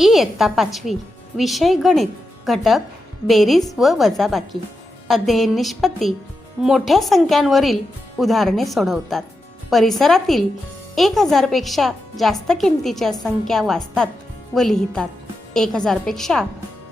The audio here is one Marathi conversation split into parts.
इयत्ता पाचवी विषय गणित घटक बेरीज व वजाबाकी. अध्ययन निष्पत्ती मोठ्या संख्यांवरील उदाहरणे सोडवतात. परिसरातील एक हजारपेक्षा जास्त किमतीच्या संख्या वाचतात व लिहितात. एक हजारपेक्षा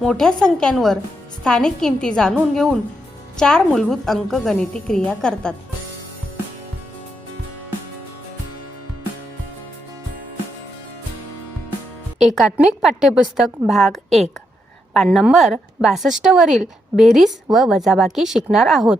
मोठ्या संख्यांवर स्थानिक किमती जाणून घेऊन चार मूलभूत अंक गणिती क्रिया करतात. एकात्मिक पाठ्यपुस्तक भाग एक. पान नंबर बासष्टवरील बेरीज व वजाबाकी शिकणार आहोत.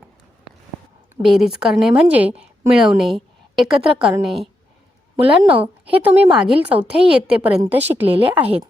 बेरीज करणे म्हणजे मिळवणे एकत्र करणे. मुलांनो हे तुम्ही मागील चौथे इयत्तेपर्यंत शिकलेले आहेत.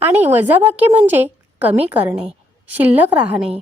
आणि वजाबाकी म्हणजे कमी करणे शिल्लक राहणे.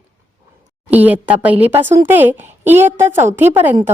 इयत्ता पहिलीपासून ते इयत्ता चौथीपर्यंत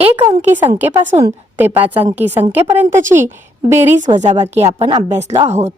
एक अंकी संख्येपासून ते पाच अंकी संख्येपर्यंतची बेरीज वजाबाकी आपण अभ्यासलो आहोत.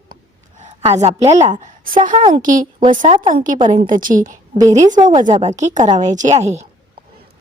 आज आपल्याला सहा अंकी व सात अंकीपर्यंतची बेरीज व वजाबाकी करावयाची आहे.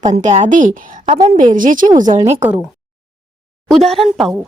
पण त्याआधी आपण बेरजेची उजळणी करू. उदाहरण पाहू.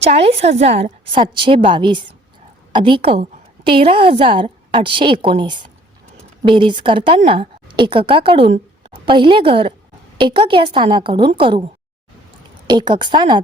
चाळीस हजार सातशे बावीस अधिक तेरा हजार आठशे एकोणीस. बेरीज करताना एककाकडून पहिले घर एकक या स्थानाकडून करू. एकक स्थानात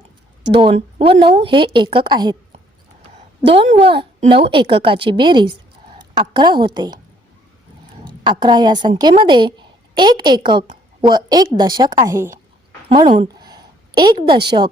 दोन व नऊ हे एकक आहेत. दोन व नऊ एककाची बेरीज अकरा होते. अकरा या संख्येमध्ये एक एकक व एक दशक आहे. म्हणून एक दशक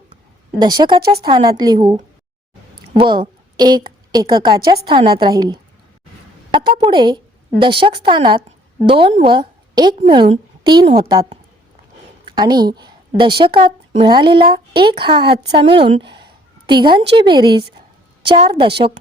दशकाच्या स्थानात लिहू व एक एककाच्या स्थानात राहील. आता पुढे दशक स्थानात दोन व एक मिळून तीन होतात. आणि दशकात मिळालेला एक हा हातचा मिळून तिघांची बेरीज चार दशक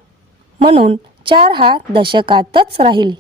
म्हणून चार हा दशकातच राहील.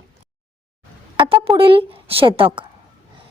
आता पुढील शतक.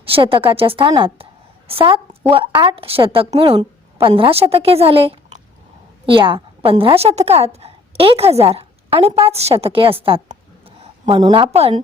शतकाच्या स्थानात सात व आठ शतक मिळून पंधरा शतके झाले. या पंधरा शतकात एक हजार आणि पाच शतके असतात. म्हणून आपण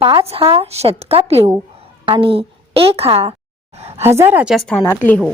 पाच हा शतकात लिहू आणि एक हा हजाराच्या स्थानात लिहू.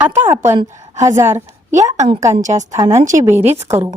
आता आपण हजार या अंकांच्या स्थानांची बेरीज करू.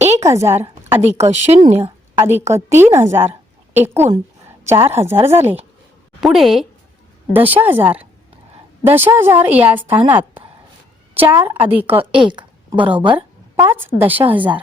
एक हजार अधिक शून्य अधिक तीन हजार एकूण चार हजार झाले. पुढे दश हजार. दश हजार या स्थानात चार अधिक एक बरोबर पाच दश हजार.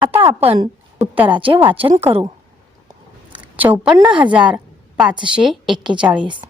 आता आपण उत्तराचे वाचन करू. चौपन्न हजार पाचशे एक्केचाळीस.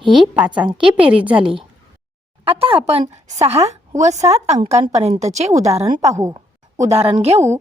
ही पाचांकी बेरीज झाली. आता आपण सहा व सात अंकांपर्यंतचे उदाहरण पाहू. उदाहरण घेऊ.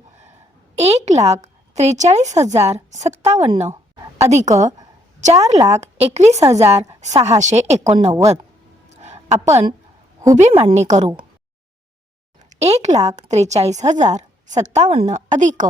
एक लाख त्रेचाळीस हजार सत्तावन्न अधिक चार लाख एकवीस हजार सहाशे एकोणनव्वद. आपण हुबी मांडणी करू. एक लाख त्रेचाळीस हजार सत्तावन्न अधिक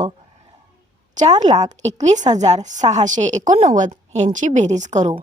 चार लाख एकवीस हजार सहाशे एकोणनव्वद यांची बेरीज करू.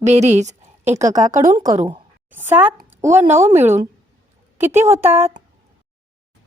बेरीज एककाकडून करू. सात व नऊ मिळून किती होतात?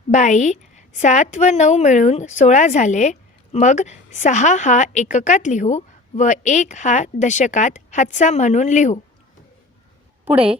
बाई सात व नऊ मिळून सोळा झाले मग सहा हा एककात लिहू व एक हा दशकात हातचा म्हणून लिहू. पुढे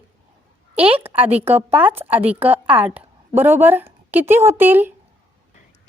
एक अधिक पाच अधिक आठ बरोबर किती होतील?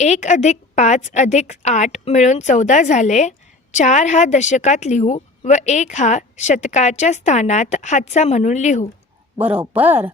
एक अधिक पाच अधिक आठ मिळून चौदा झाले. चार हा दशकात लिहू व एक हा शतकाच्या स्थानात हातचा म्हणून लिहू. बरोबर.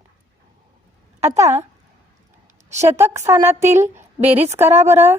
आता शतक स्थानातील बेरीज करा बरं.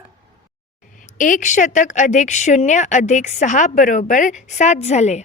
एक शतक अधिक शून्य अधिक सहा बरोबर सात झाले.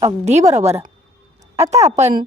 अगदी बरोबर. आता आपण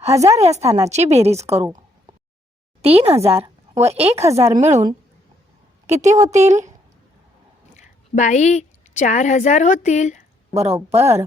हजार या स्थानाची बेरीज करू. तीन हजार व एक हजार मिळून किती होतील? बाई चार हजार होतील. बरोबर.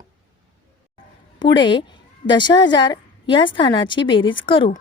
पुढे दश हजार या स्थानाची बेरीज करू.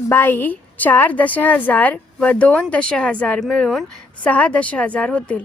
बाई चार दश हजार व दोन दश हजार मिळून सहा दश हजार होतील.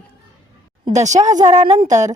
दश हजारानंतर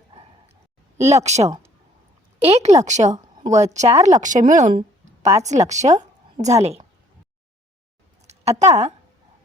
लक्ष. एक लक्ष व चार लक्ष मिळून पाच लक्ष झाले. आता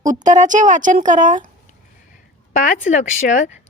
उत्तराचे वाचन करा. पाच लक्ष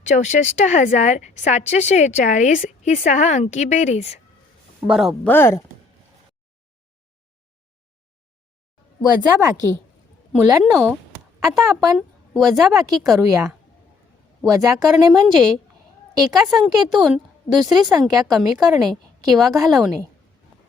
चौसष्ट हजार सातशे शेहेचाळीस ही सहा अंकी बेरीज. बरोबर. वजाबाकी मुलांनो आता आपण वजाबाकी करूया. वजा करणे म्हणजे एका संख्येतून दुसरी संख्या कमी करणे किंवा घालवणे.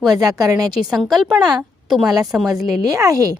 वजा करण्याची संकल्पना तुम्हाला समजलेली आहे.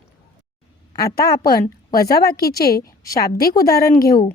आता आपण वजाबाकीचे शाब्दिक उदाहरण घेऊ.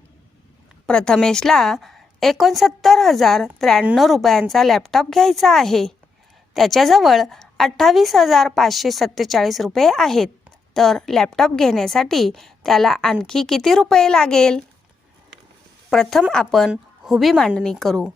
प्रथमेशला एकोणसत्तर हजार त्र्याण्णव रुपयांचा लॅपटॉप घ्यायचा आहे. त्याच्याजवळ अठ्ठावीस हजार पाचशे सत्तेचाळीस रुपये आहेत. तर लॅपटॉप घेण्यासाठी त्याला आणखी किती रुपये लागेल? प्रथम आपण हुबी मांडणी करू.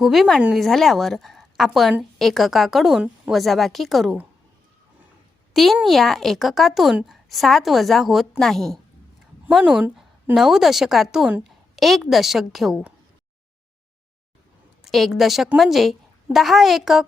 हुबी मांडणी झाल्यावर आपण एककाकडून वजाबाकी करू. तीन या एककातून सात वजा होत नाही. म्हणून नऊ दशकातून एक दशक घेऊ. एक दशक म्हणजे दहा एकक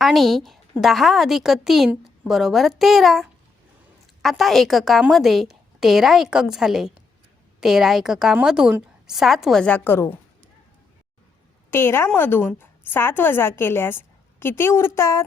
आणि दहा अधिक तीन बरोबर तेरा. आता एककामध्ये तेरा एकक झाले. तेरा एककामधून सात वजा करू. तेरामधून सात वजा केल्यास किती उरतात?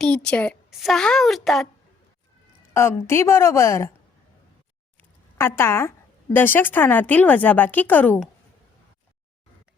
टीचर सहा उरतात. अगदी बरोबर. आता दशक स्थानातील वजाबाकी करू.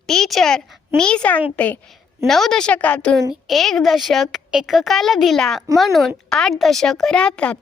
टीचर मी सांगते. नऊ दशकातून एक दशक एककाला दिला म्हणून आठ दशक राहतात.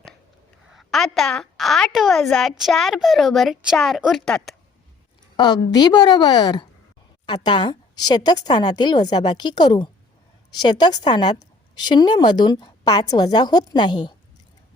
आता आठ वजा चार बरोबर चार उरतात. अगदी बरोबर. आता शतक स्थानातील वजाबाकी करू. शतक स्थानात शून्यमधून पाच वजा होत नाही.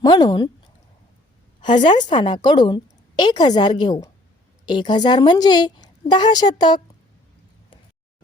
म्हणून हजार स्थानाकडून एक हजार घेऊ. एक हजार म्हणजे दहा शतक.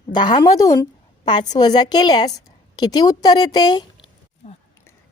दहामधून पाच वजा केल्यास किती उत्तर येते?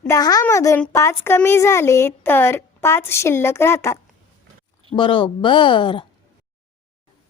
दहामधून पाच कमी झाले तर पाच शिल्लक राहतात. बरोबर.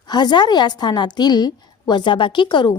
हजार या स्थानातील वजाबाकी करू.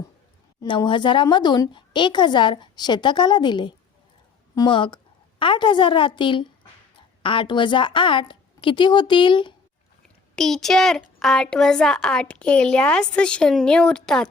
नऊ हजारामधून एक हजार शतकाला दिले. मग आठ हजार राहतील. आठ वजा आठ किती होतील? टीचर आठ वजा आठ केल्यास शून्य उरतात.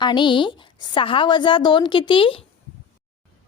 आणि सहा वजा दोन किती?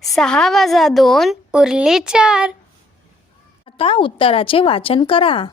सहा वजा दोन उरले चार. आता उत्तराचे वाचन करा.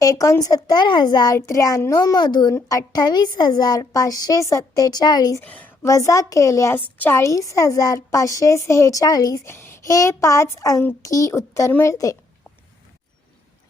एकोणसत्तर हजार त्र्याण्णवमधून अठ्ठावीस हजार पाचशे सत्तेचाळीस वजा केल्यास चाळीस हजार पाचशे सेहेचाळीस हे पाच अंकी उत्तर मिळते.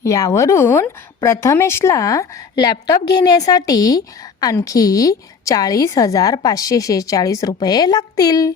यावरून प्रथमेशला लॅपटॉप घेण्यासाठी आणखी चाळीस हजार पाचशे शेहेचाळीस रुपये लागतील.